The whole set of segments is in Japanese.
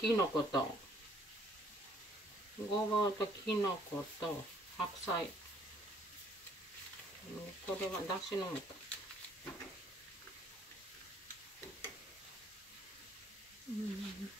きのこと。ごぼうときのこと。白菜。これはだしの素。うん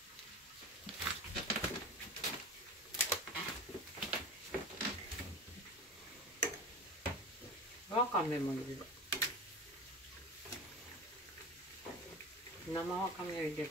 わかめも入れる。生わかめを入れる。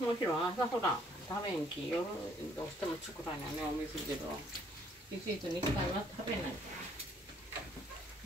もちろん。朝ほら食べん。き夜どうしても作らないねお水汁を一日に1回は食べないか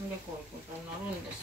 らでこういうことになるん。です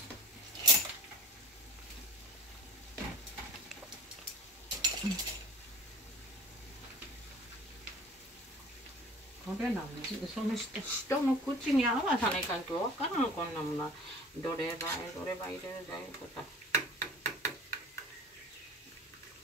これなん。その人人の口に合わさないかん。と分からん。こん。なものどればどれば入れるだいうこと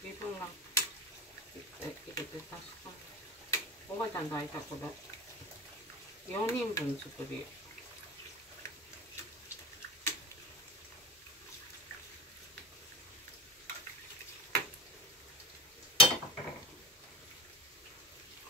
自分が入れて確か。おばあちゃんといたこれ4人分作り。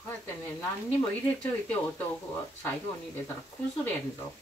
こうやってね何にも入れちょいてお豆腐を最後に入れたら崩れんぞ。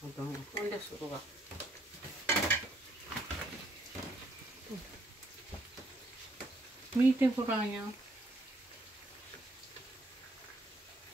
ほんでするわ見てごらんや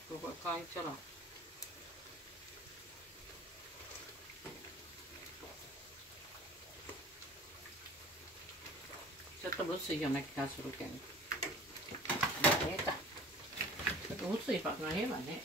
ここ書いちゃらちょっと薄いような気がするけど。ええかちょっと薄いばっかりえばね。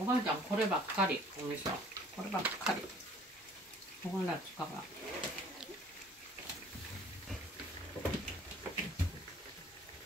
おばあちゃんこればっかり。おこればっかり。ここな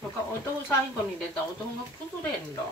それからお豆腐最後に入れたお豆腐が崩れんだ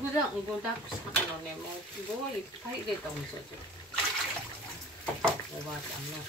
具だ具だくさんのねもうすごいいっぱい入れたお味噌汁おばあちゃんの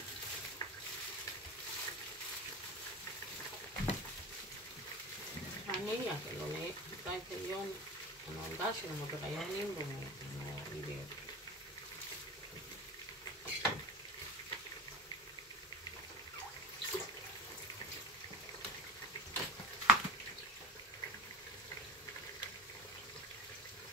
3人やけどね大体4あのだしの素が4人分も入れる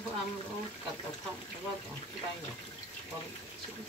itu anu kata tak apa tu banyak orang sini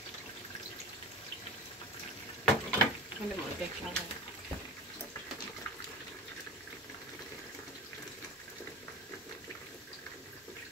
ada mau dek mana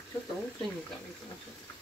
ちょっと薄いみたいな気がする。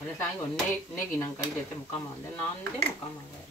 これ最後にねネギなんか入れても構わんで何でも構わんで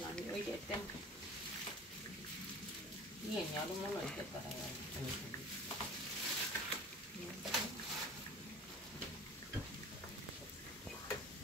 何を入れても。家にあるもの入れたらやる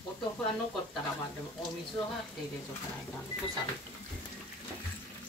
お豆腐が残ったらまあでもお水を張って入れとかないと。腐る。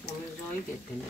お水を入れてね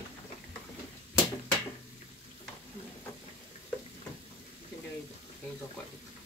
冷蔵庫へ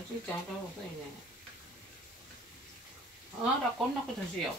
おじいちゃんが遅いね。あらこんなことしよう。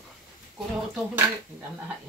これお豆腐のじゃない